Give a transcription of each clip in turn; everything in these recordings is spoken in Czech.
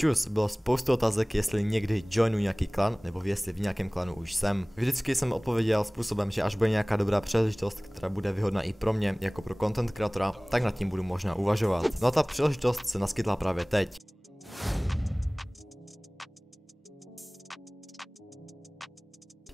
Čus, bylo spoustu otázek, jestli někdy joinu nějaký klan, nebo jestli v nějakém klanu už jsem. Vždycky jsem odpověděl způsobem, že až bude nějaká dobrá příležitost, která bude vyhodná i pro mě, jako pro content kreatora, tak nad tím budu možná uvažovat. No a ta příležitost se naskytla právě teď.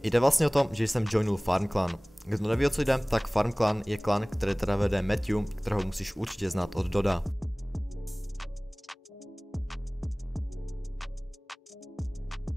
Jde vlastně o to, že jsem joinul Farm Clan. Kdo neví o co jde, tak Farm Clan je klan, který teda vede Matthew, kterého musíš určitě znát od Doda.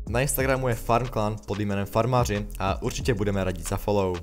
Na Instagramu je Farm Clan pod jménem Farmáři a určitě budeme radit za follow.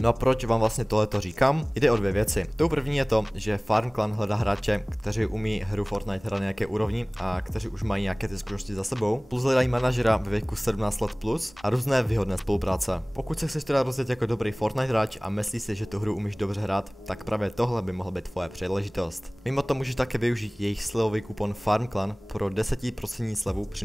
No a proč vám vlastně tohleto říkám? Jde o dvě věci. Tou první je to, že Farm Clan hledá hráče, kteří umí hru Fortnite hrát na nějaké úrovni a kteří už mají nějaké ty zkušenosti za sebou. Plus hledají manažera ve věku 17 let plus a různé výhodné spolupráce. Pokud se chceš teda rozjet jako dobrý Fortnite hráč a myslíš si, že tu hru umíš dobře hrát, tak právě tohle by mohla být tvoje příležitost. Mimo to můžeš také využít jejich slevový kupon Farm Clan pro 10% slevu při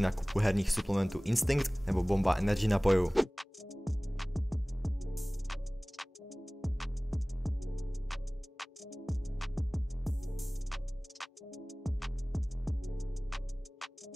nákupu herních suplementů Instinct nebo Bomba Energy napojů.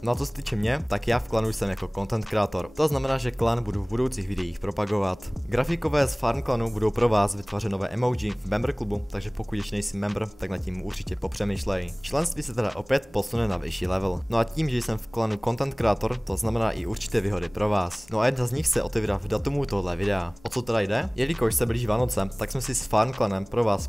No a co se týče mě, tak já v klanu jsem jako content creator. To znamená, že klan budu v budoucích videích propagovat. Grafikové z Farm klanu budou pro vás vytvářet nové emoji v member klubu, takže pokud ještě nejsi member, tak nad tím určitě popřemýšlej. Členství se teda opět posune na vyšší level. No a tím, že jsem v klanu content creator, to znamená i určité výhody pro vás. No a jedna z nich se otevírá v datumu tohle videa. O co teda jde? Jelikož se blíží Vánoce, tak jsme si s Farm klanem pro vás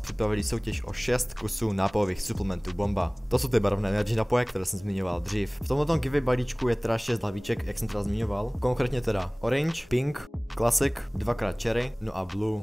připravili soutěž o 6 kusů nápojových suplementů bomba. To jsou ty barevné energy napoje, které jsem zmiňoval dřív. V tomto giveaway balíčku je teda 6 hlavíček, jak jsem teda zmiňoval. Konkrétně teda Orange, Pink, Classic, dvakrát Cherry, no a Blue.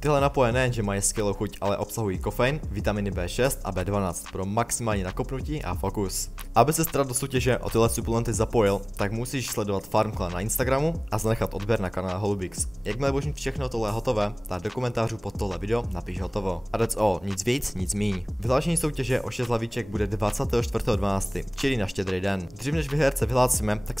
Tyhle napoje nejen, že mají skvělou chuť, ale obsahují kofein, vitaminy B6 a B12 pro maximální nakopnutí a fokus. Aby se teda do soutěže o tyhle suplementy zapojil, tak musíš sledovat FarmClan na Instagramu a zanechat odběr na kanál Holubix. Jakmile budeš všechno tohle hotové, tak do komentářů pod tohle video napiš hotovo. A that's all, nic víc, nic míň. Vyhlášení soutěže o 6 hlavíček bude 24.12., čili na štědrý den. Dřív než vyherce vyhlásíme, tak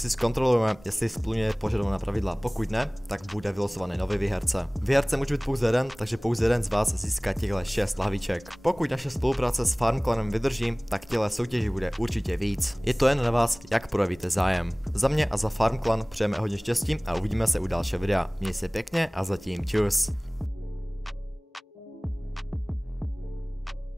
si zkontrolujeme, jestli splňuje požadovaná pravidla. Pokud ne, tak bude vylosovaný nový vyherce. Vyherce může být pouze jeden, takže pouze jeden z vás získá těchto 6 lahviček. Pokud naše spolupráce s FarmClanem vydrží, tak těle soutěži bude určitě víc. Je to jen na vás, jak projevíte zájem. Za mě a za FarmClan přejeme hodně štěstí a uvidíme se u dalšího videa. Měj se pěkně a zatím čus.